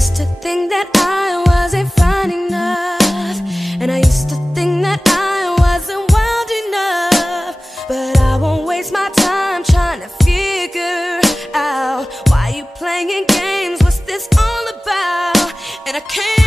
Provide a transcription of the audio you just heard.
used to think that I wasn't fine enough And I used to think that I wasn't wild enough But I won't waste my time trying to figure out Why you playing games, what's this all about? And I can't